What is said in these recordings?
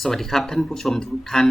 สวัสดีครับท่านผู้ชมทุกท่าน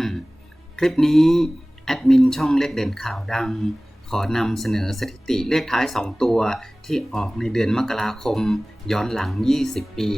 คลิปนี้แอดมินช่องเลขเด่นข่าวดัง ขอนำเสนอสถิติเลขท้าย 2 ตัวที่ออกในเดือนมกราคม ย้อนหลัง 20 ปี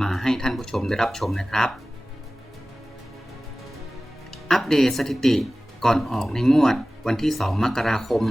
มาให้ท่านผู้ชมได้รับชมนะครับ อัปเดตสถิติก่อนออกในงวดวันที่ 2 มกราคม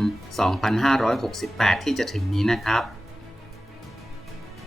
2568 ที่จะถึงนี้นะครับ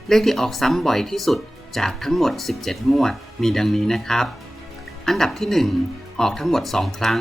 เลขที่ออกซ้ำบ่อยที่สุดจากทั้งหมด 17 งวดมีดังนี้นะครับ อันดับที่ 1 ออกทั้งหมด 2 ครั้ง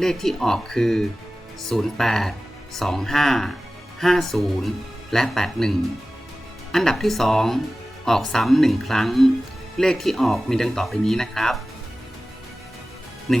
เลขที่ออกคือ 08 25 50 และ 81 อันดับที่ 2 ออกซ้ำ1ครั้ง เลขที่ออกมีดังต่อไปนี้นะครับ 15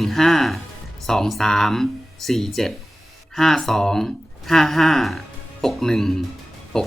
23 47 52 55 61 65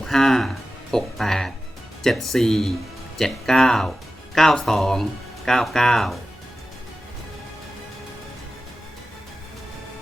68 74 79 92 99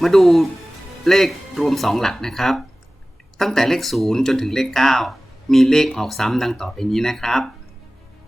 มาดูเลขรวม 2 หลักนะครับ ตั้งแต่เลข 0 จนถึงเลข 9 มีเลขออกซ้ำดังต่อไปนี้นะครับ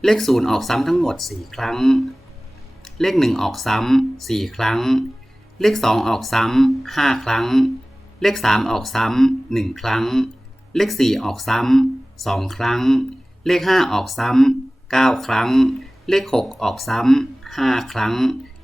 เลข 0 ออกซ้ำทั้งหมด 4 ครั้ง เลข 1 ออกซ้ำ4ครั้ง เลข 2 ออกซ้ำ5ครั้ง เลข 3 ออกซ้ำ1ครั้ง เลข 4 ออกซ้ำ2ครั้ง เลข 5 ออกซ้ำ9ครั้ง เลข 6 ออกซ้ำ5ครั้ง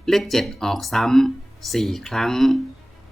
เลข 7 ออกซ้ำ4ครั้ง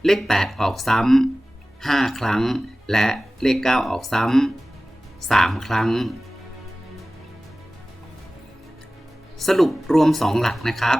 เลข 8 ออกซ้ำ5ครั้ง และเลข 9 ออกซ้ำ3ครั้ง สรุปรวม 2 หลักนะครับ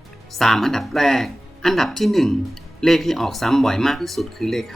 3 อันดับแรก อันดับที่ 1 เลขที่ออกซ้ำบ่อยมากที่สุดคือเลข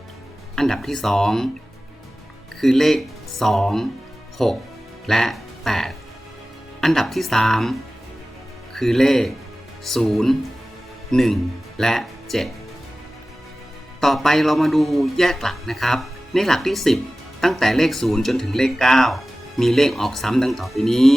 5 อันดับที่ 2 คือเลข 2 6 และ 8 อันดับที่ 3 คือเลข 0 1 และ 7 ต่อไปเรามาดูแยกหลักนะครับ ในหลักที่ 10 ตั้งแต่เลข 0 จนถึงเลข 9 มีเลขออกซ้ำดังต่อไปนี้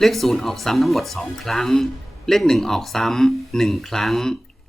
เลข 0 ออกซ้ำทั้งหมด 2 ครั้ง เลข 1 ออกซ้ำ1ครั้ง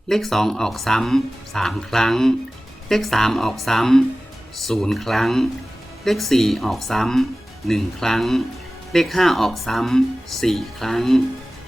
เลข 2 ออกซ้ำ3ครั้ง เลข 3 ออกซ้ำ0ครั้ง เลข 4 ออกซ้ำ1ครั้ง เลข 5 ออกซ้ำ4ครั้ง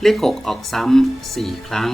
เลข 6 ออกซ้ำ4ครั้ง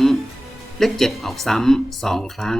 เลข 7 ออกซ้ำ2ครั้ง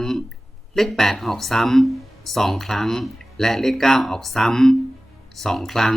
เลข 8 ออกซ้ำ2ครั้ง และเลข 9 ออกซ้ำ2ครั้ง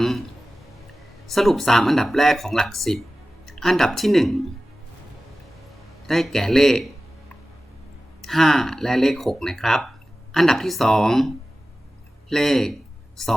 สรุป 3 อันดับแรกของหลัก 10 อันดับที่ 1 ได้แก่เลข 5 และเลข 6 นะครับ อันดับที่ 2 เลข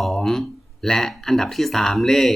2 และอันดับที่ 3 เลข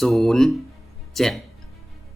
0 7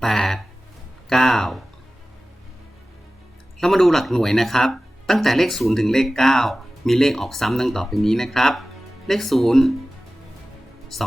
8 9 เรามาดูหลักหน่วยนะครับ ตั้งแต่เลข 0 ถึงเลข 9 มีเลขออกซ้ำดังต่อไปนี้นะครับ เลข 0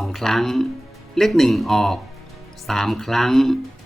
2 ครั้ง เลข 1 ออก 3 ครั้ง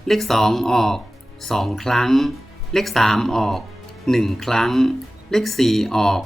เลข 2 ออก 2 ครั้ง เลข 3 ออก 1 ครั้ง เลข 4 ออก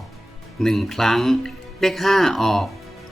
1 ครั้ง เลข 5 ออก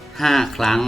5 ครั้ง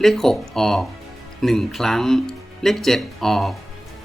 เลข 6 ออก 1 ครั้ง เลข 7 ออก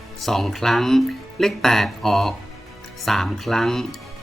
2 ครั้ง เลข 8 ออก 3 ครั้ง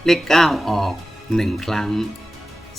เลข 9 ออก 1 ครั้ง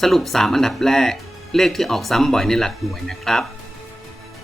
สรุป 3 อันดับแรก เลขที่ออกซ้ำบ่อยในหลักหน่วยนะครับ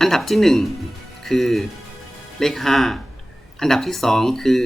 อันดับที่ 1 คือ เลข 5 อันดับที่ 2 คือ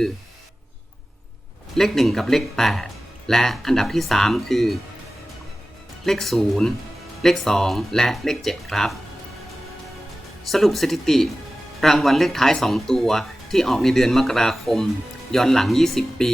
เลข 1 กับเลข 8 และอันดับที่ 3 คือ เลข 0 เลข 2 และเลข 7 ครับ สรุปสถิติ รางวัลเลขท้าย 2 ตัว ที่ออกในเดือนมกราคม ย้อนหลัง 20 ปี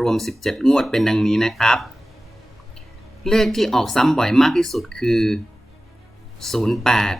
รวม 17 งวดเป็นดังนี้นะครับ เลขที่ออกซ้ำบ่อยมากที่สุดคือ 08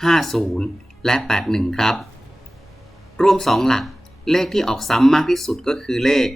25 50 และ 81 ครับ รวม 2 หลักเลขที่ออกซ้ำมากที่สุดก็คือเลข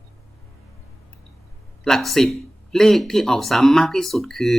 5 หลัก 10 เลขที่ออกซ้ำมากที่สุดคือ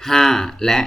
5 และ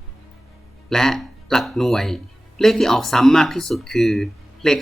6 และหลักหน่วย เลขที่ออกซ้ำมากที่สุดคือเลข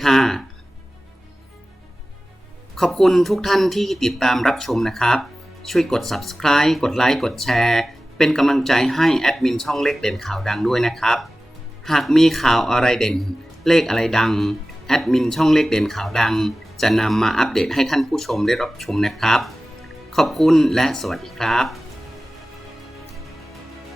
5 ขอบคุณทุกท่านที่ติดตามรับชมนะครับ ช่วยกด subscribe กดไลค์กดแชร์ เป็นกำลังใจให้แอดมินช่องเลขเด่นข่าวดังด้วยนะครับ หากมีข่าวอะไรเด่น เลขอะไรดัง แอดมินช่องเลขเด่นข่าวดัง จะนำมาอัปเดตให้ท่านผู้ชมได้รับชมนะครับ ขอบคุณและสวัสดีครับ